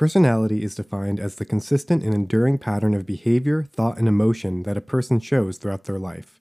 Personality is defined as the consistent and enduring pattern of behavior, thought, and emotion that a person shows throughout their life.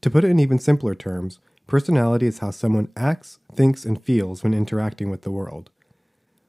To put it in even simpler terms, personality is how someone acts, thinks, and feels when interacting with the world.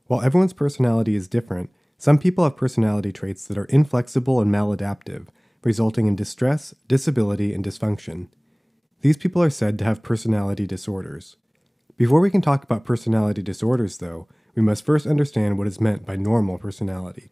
While everyone's personality is different, some people have personality traits that are inflexible and maladaptive, resulting in distress, disability, and dysfunction. These people are said to have personality disorders. Before we can talk about personality disorders, though, we must first understand what is meant by normal personality.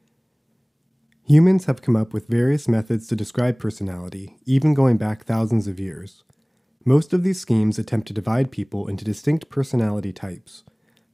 Humans have come up with various methods to describe personality, even going back thousands of years. Most of these schemes attempt to divide people into distinct personality types.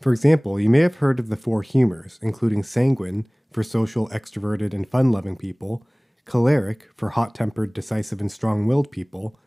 For example, you may have heard of the four humors, including sanguine, for social, extroverted, and fun loving people, choleric, for hot tempered, decisive, and strong willed people,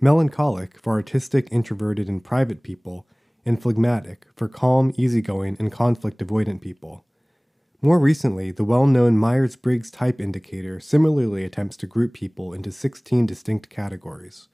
melancholic, for artistic, introverted, and private people, and phlegmatic, for calm, easygoing, and conflict avoidant people. More recently, the well known Myers Briggs Type Indicator similarly attempts to group people into 16 distinct categories.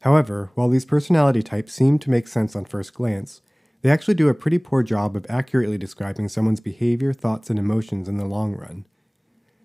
However, while these personality types seem to make sense on first glance, they actually do a pretty poor job of accurately describing someone's behavior, thoughts, and emotions in the long run.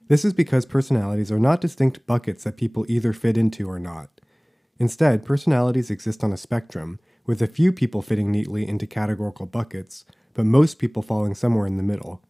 This is because personalities are not distinct buckets that people either fit into or not. Instead, personalities exist on a spectrum, with a few people fitting neatly into categorical buckets, but most people falling somewhere in the middle.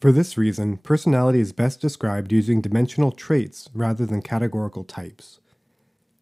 For this reason, personality is best described using dimensional traits rather than categorical types.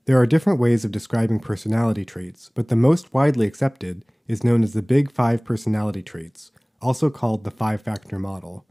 There are different ways of describing personality traits, but the most widely accepted is known as the Big Five personality traits, also called the five factor model.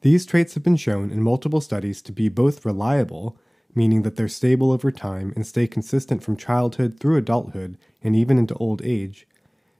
These traits have been shown in multiple studies to be both reliable meaning that they're stable over time and stay consistent from childhood through adulthood and even into old age,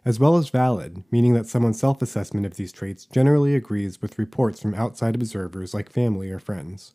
as well as valid, meaning that someone's self assessment of these traits generally agrees with reports from outside observers like family or friends.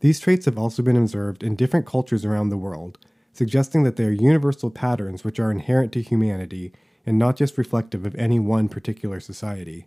These traits have also been observed in different cultures around the world, suggesting that they are universal patterns which are inherent to humanity and not just reflective of any one particular society.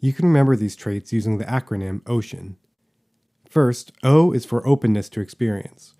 You can remember these traits using the acronym OCEAN. First, O is for openness to experience.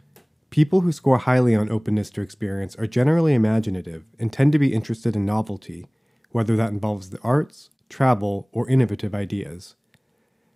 People who score highly on openness to experience are generally imaginative and tend to be interested in novelty, whether that involves the arts, travel, or innovative ideas.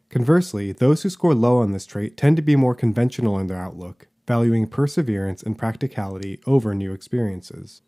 Conversely, those who score low on this trait tend to be more conventional in their outlook, valuing perseverance and practicality over new experiences.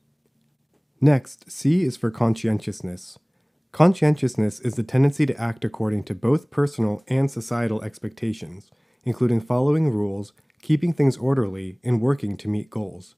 Next, C is for conscientiousness. Conscientiousness is the tendency to act according to both personal and societal expectations, including following rules, keeping things orderly, and working to meet goals.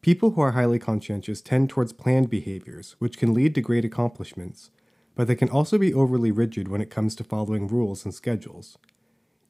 People who are highly conscientious tend towards planned behaviors, which can lead to great accomplishments, but they can also be overly rigid when it comes to following rules and schedules.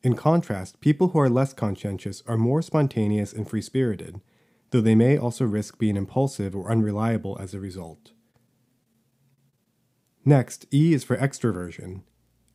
In contrast, people who are less conscientious are more spontaneous and free spirited, though they may also risk being impulsive or unreliable as a result. Next, E is for extroversion.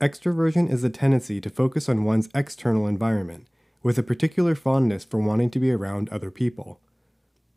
Extroversion is a tendency to focus on one's external environment, with a particular fondness for wanting to be around other people.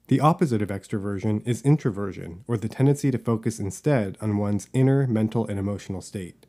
The opposite of extroversion is introversion, or the tendency to focus instead on one's inner mental and emotional state.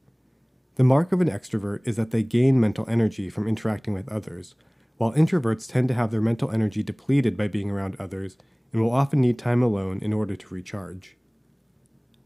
The mark of an extrovert is that they gain mental energy from interacting with others, while introverts tend to have their mental energy depleted by being around others and will often need time alone in order to recharge.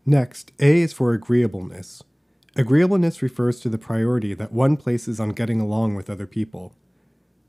Next, A is for agreeableness. Agreeableness refers to the priority that one places on getting along with other people.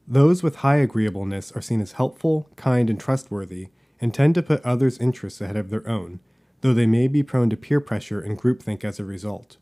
Those with high agreeableness are seen as helpful, kind, and trustworthy, and tend to put others' interests ahead of their own, though they may be prone to peer pressure and groupthink as a result.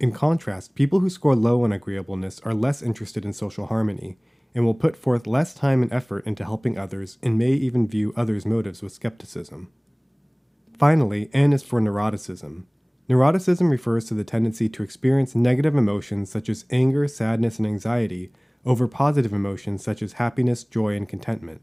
In contrast, people who score low on agreeableness are less interested in social harmony, and will put forth less time and effort into helping others and may even view others' motives with skepticism. Finally, N is for neuroticism. Neuroticism refers to the tendency to experience negative emotions such as anger, sadness, and anxiety over positive emotions such as happiness, joy, and contentment.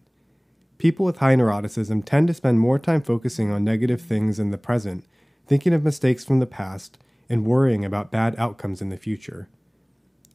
People with high neuroticism tend to spend more time focusing on negative things in the present, thinking of mistakes from the past, and worrying about bad outcomes in the future.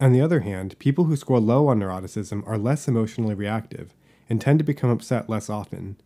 On the other hand, people who score low on neuroticism are less emotionally reactive and tend to become upset less often.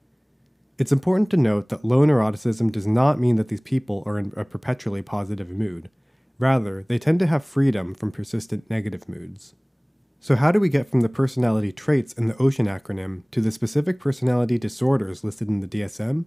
It's important to note that low neuroticism does not mean that these people are in a perpetually positive mood. Rather, they tend to have freedom from persistent negative moods. So, how do we get from the personality traits in the OCEAN acronym to the specific personality disorders listed in the DSM?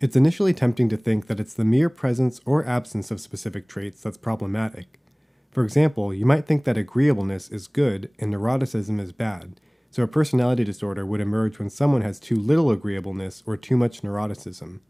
It's initially tempting to think that it's the mere presence or absence of specific traits that's problematic, For example, you might think that agreeableness is good and neuroticism is bad, so a personality disorder would emerge when someone has too little agreeableness or too much neuroticism.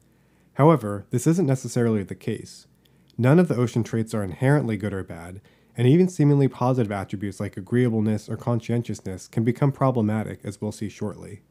However, this isn't necessarily the case. None of the ocean traits are inherently good or bad, and even seemingly positive attributes like agreeableness or conscientiousness can become problematic, as we'll see shortly.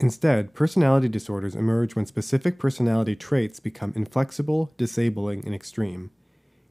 Instead, personality disorders emerge when specific personality traits become inflexible, disabling, and extreme.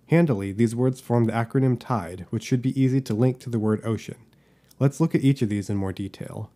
Handily, these words form the acronym TIDE, which should be easy to link to the word ocean. Let's look at each of these in more detail.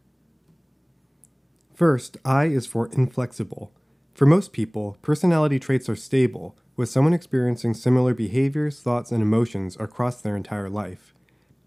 First, I is for inflexible. For most people, personality traits are stable, with someone experiencing similar behaviors, thoughts, and emotions across their entire life.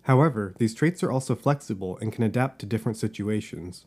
However, these traits are also flexible and can adapt to different situations.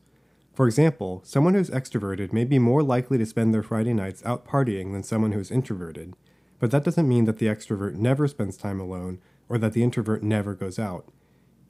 For example, someone who's extroverted may be more likely to spend their Friday nights out partying than someone who's introverted, but that doesn't mean that the extrovert never spends time alone or that the introvert never goes out.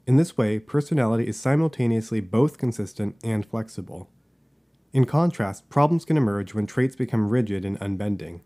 In this way, personality is simultaneously both consistent and flexible. In contrast, problems can emerge when traits become rigid and unbending.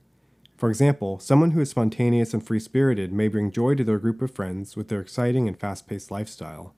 For example, someone who is spontaneous and free spirited may bring joy to their group of friends with their exciting and fast paced lifestyle.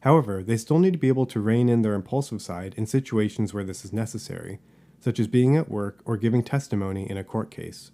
However, they still need to be able to rein in their impulsive side in situations where this is necessary, such as being at work or giving testimony in a court case.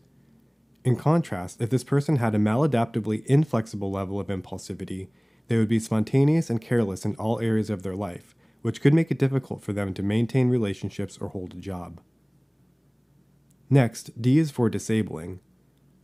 In contrast, if this person had a maladaptively inflexible level of impulsivity, they would be spontaneous and careless in all areas of their life, which could make it difficult for them to maintain relationships or hold a job. Next, D is for disabling.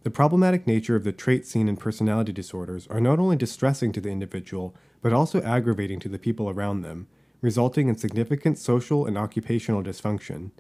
The problematic nature of the traits seen in personality disorders are not only distressing to the individual, but also aggravating to the people around them, resulting in significant social and occupational dysfunction.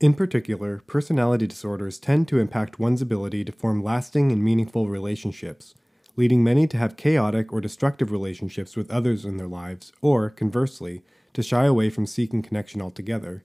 In particular, personality disorders tend to impact one's ability to form lasting and meaningful relationships, leading many to have chaotic or destructive relationships with others in their lives, or, conversely, to shy away from seeking connection altogether.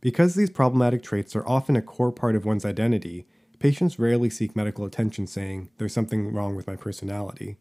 Because these problematic traits are often a core part of one's identity, patients rarely seek medical attention saying, There's something wrong with my personality.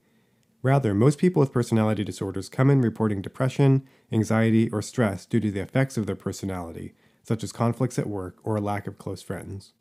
Rather, most people with personality disorders come in reporting depression, anxiety, or stress due to the effects of their personality, such as conflicts at work or a lack of close friends.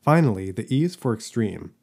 Finally, the E is for extreme.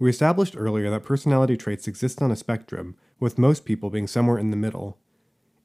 We established earlier that personality traits exist on a spectrum, with most people being somewhere in the middle.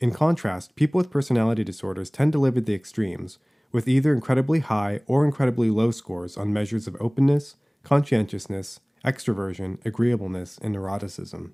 In contrast, people with personality disorders tend to live at the extremes, with either incredibly high or incredibly low scores on measures of openness, conscientiousness, extroversion, agreeableness, and neuroticism.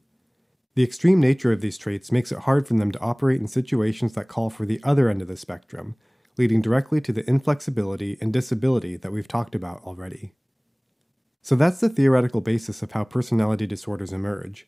The extreme nature of these traits makes it hard for them to operate in situations that call for the other end of the spectrum, leading directly to the inflexibility and disability that we've talked about already. So that's the theoretical basis of how personality disorders emerge.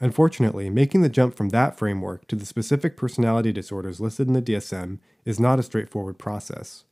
Unfortunately, making the jump from that framework to the specific personality disorders listed in the DSM is not a straightforward process.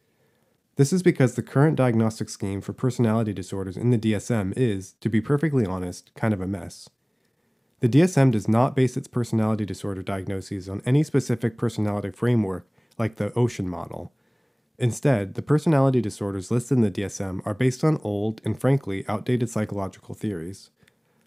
This is because the current diagnostic scheme for personality disorders in the DSM is, to be perfectly honest, kind of a mess. The DSM does not base its personality disorder diagnoses on any specific personality framework like the Ocean model. Instead, the personality disorders listed in the DSM are based on old and frankly outdated psychological theories.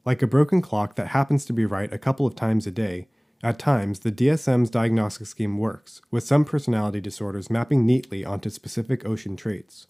Like a broken clock that happens to be right a couple of times a day, at times the DSM's diagnostic scheme works, with some personality disorders mapping neatly onto specific ocean traits.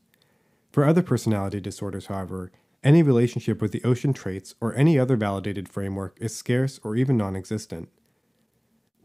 For other personality disorders, however, any relationship with the ocean traits or any other validated framework is scarce or even non existent.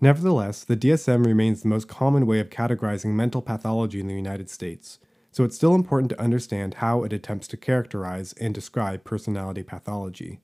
Nevertheless, the DSM remains the most common way of categorizing mental pathology in the United States, so it's still important to understand how it attempts to characterize and describe personality pathology.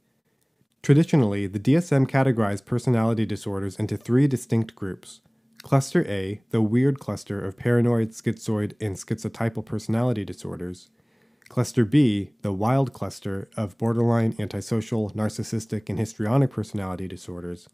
Traditionally, the DSM categorized personality disorders into three distinct groups. Cluster A, the weird cluster of paranoid, schizoid, and schizotypal personality disorders. Cluster B, the wild cluster of borderline, antisocial, narcissistic, and histrionic personality disorders.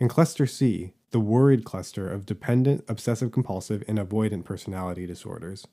And Cluster C, the worried cluster of dependent, obsessive compulsive, and avoidant personality disorders.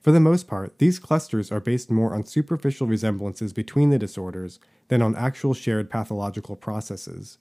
For the most part, these clusters are based more on superficial resemblances between the disorders than on actual shared pathological processes.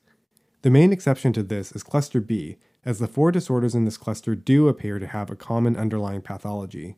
The main exception to this is cluster B, as the four disorders in this cluster do appear to have a common underlying pathology.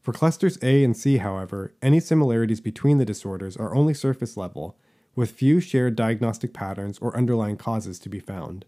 For clusters A and C, however, any similarities between the disorders are only surface level, with few shared diagnostic patterns or underlying causes to be found.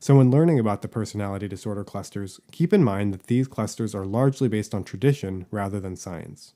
So, when learning about the personality disorder clusters, keep in mind that these clusters are largely based on tradition rather than science.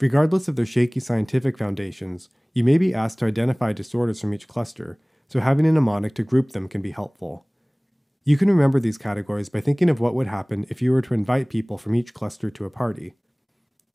Regardless of their shaky scientific foundations, you may be asked to identify disorders from each cluster, so having a mnemonic to group them can be helpful. You can remember these categories by thinking of what would happen if you were to invite people from each cluster to a party.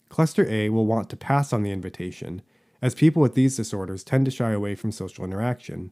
Cluster A will want to pass on the invitation, as people with these disorders tend to shy away from social interaction.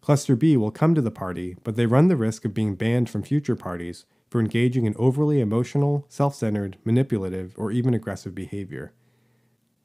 Cluster B will come to the party, but they run the risk of being banned from future parties for engaging in overly emotional, self centered, manipulative, or even aggressive behavior.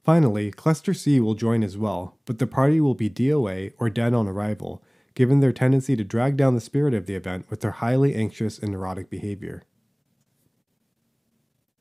Finally, Cluster C will join as well, but the party will be DOA or dead on arrival, given their tendency to drag down the spirit of the event with their highly anxious and neurotic behavior.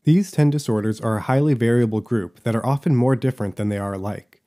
These 10 disorders are a highly variable group that are often more different than they are alike.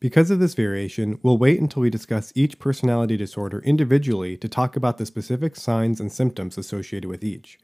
Because of this variation, we'll wait until we discuss each personality disorder individually to talk about the specific signs and symptoms associated with each.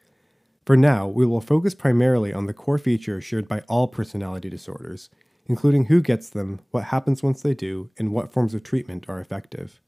For now, we will focus primarily on the core features shared by all personality disorders, including who gets them, what happens once they do, and what forms of treatment are effective.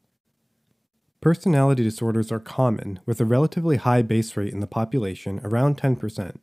Personality disorders are common, with a relatively high base rate in the population, around 10%.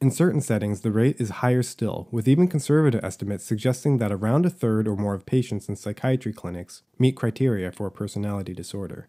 In certain settings, the rate is higher still, with even conservative estimates suggesting that around a third or more of patients in psychiatry clinics meet criteria for a personality disorder.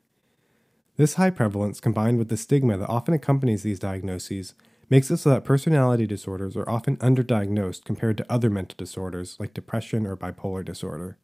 This high prevalence, combined with the stigma that often accompanies these diagnoses, makes it so that personality disorders are often underdiagnosed compared to other mental disorders like depression or bipolar disorder.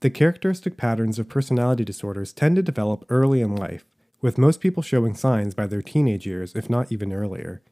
The characteristic patterns of personality disorders tend to develop early in life, with most people showing signs by their teenage years, if not even earlier,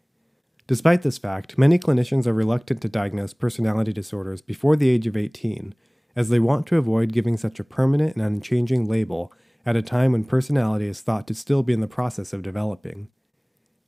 Despite this fact, many clinicians are reluctant to diagnose personality disorders before the age of 18, as they want to avoid giving such a permanent and unchanging label at a time when personality is thought to still be in the process of developing.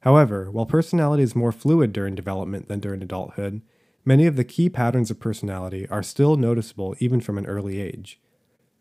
However, while personality is more fluid during development than during adulthood, many of the key patterns of personality are still noticeable even from an early age.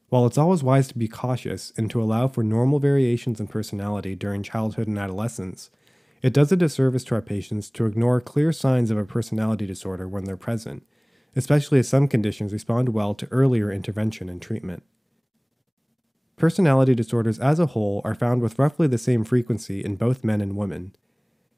While it's always wise to be cautious and to allow for normal variations in personality during childhood and adolescence, it does a disservice to our patients to ignore clear signs of a personality disorder when they're present, especially as some conditions respond well to earlier intervention and treatment. Personality disorders as a whole are found with roughly the same frequency in both men and women.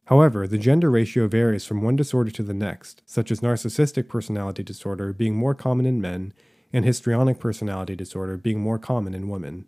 However, the gender ratio varies from one disorder to the next, such as narcissistic personality disorder being more common in men and histrionic personality disorder being more common in women.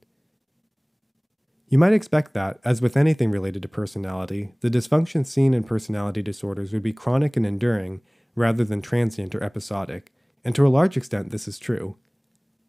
You might expect that, as with anything related to personality, the dysfunction seen in personality disorders would be chronic and enduring rather than transient or episodic, and to a large extent this is true.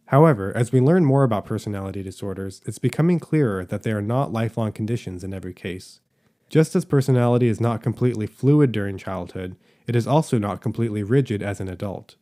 However, as we learn more about personality disorders, it's becoming clearer that they are not lifelong conditions in every case. Just as personality is not completely fluid during childhood, it is also not completely rigid as an adult.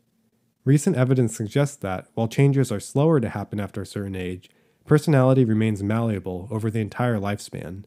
Recent evidence suggests that, while changes are slower to happen after a certain age, personality remains malleable over the entire lifespan.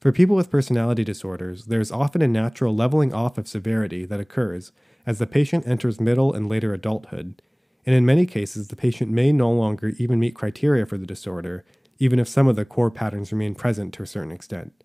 For people with personality disorders, there is often a natural leveling off of severity that occurs as the patient enters middle and later adulthood, and in many cases, the patient may no longer even meet criteria for the disorder, even if some of the core patterns remain present to a certain extent.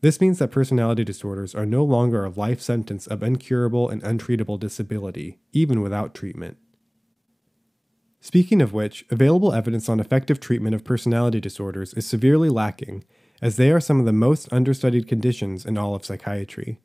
This means that personality disorders are no longer a life sentence of incurable and untreatable disability, even without treatment. Speaking of which, available evidence on effective treatment of personality disorders is severely lacking, as they are some of the most understudied conditions in all of psychiatry.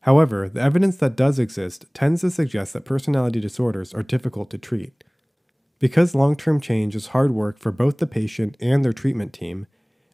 However, the evidence that does exist tends to suggest that personality disorders are difficult to treat. Because long term change is hard work for both the patient and their treatment team,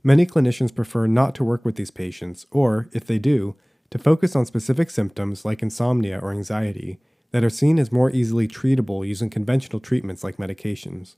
many clinicians prefer not to work with these patients, or, if they do, to focus on specific symptoms like insomnia or anxiety that are seen as more easily treatable using conventional treatments like medications.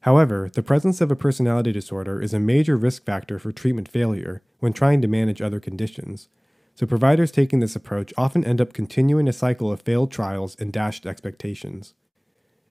However, the presence of a personality disorder is a major risk factor for treatment failure when trying to manage other conditions, so providers taking this approach often end up continuing a cycle of failed trials and dashed expectations.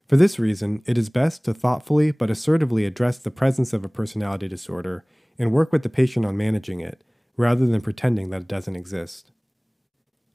For this reason, it is best to thoughtfully but assertively address the presence of a personality disorder and work with the patient on managing it, rather than pretending that it doesn't exist.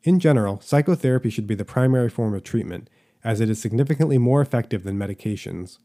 In general, psychotherapy should be the primary form of treatment, as it is significantly more effective than medications.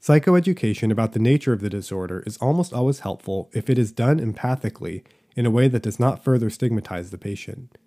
Psychoeducation about the nature of the disorder is almost always helpful if it is done empathically in a way that does not further stigmatize the patient.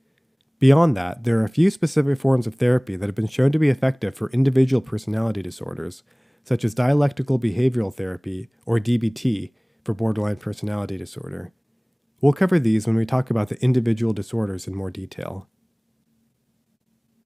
Beyond that, there are a few specific forms of therapy that have been shown to be effective for individual personality disorders, such as dialectical behavioral therapy, or DBT, for borderline personality disorder. We'll cover these when we talk about the individual disorders in more detail.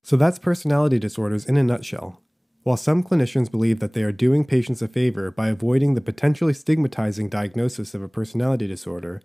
So that's personality disorders in a nutshell. While some clinicians believe that they are doing patients a favor by avoiding the potentially stigmatizing diagnosis of a personality disorder,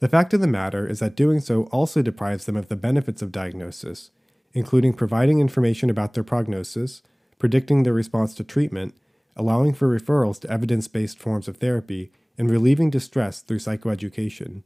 the fact of the matter is that doing so also deprives them of the benefits of diagnosis, including providing information about their prognosis, predicting their response to treatment, allowing for referrals to evidence based forms of therapy, and relieving distress through psychoeducation.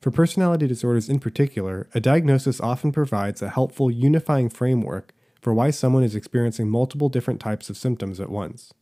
For personality disorders in particular, a diagnosis often provides a helpful unifying framework for why someone is experiencing multiple different types of symptoms at once.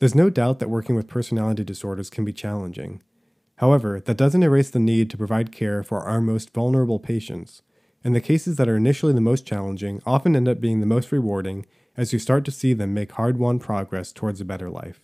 There's no doubt that working with personality disorders can be challenging. However, that doesn't erase the need to provide care for our most vulnerable patients, and the cases that are initially the most challenging often end up being the most rewarding as you start to see them make hard won progress towards a better life.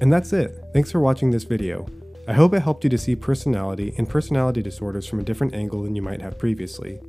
And that's it. Thanks for watching this video. I hope it helped you to see personality and personality disorders from a different angle than you might have previously.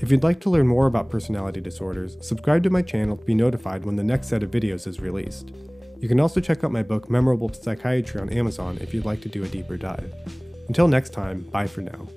If you'd like to learn more about personality disorders, subscribe to my channel to be notified when the next set of videos is released. You can also check out my book Memorable Psychiatry on Amazon if you'd like to do a deeper dive. Until next time, bye for now.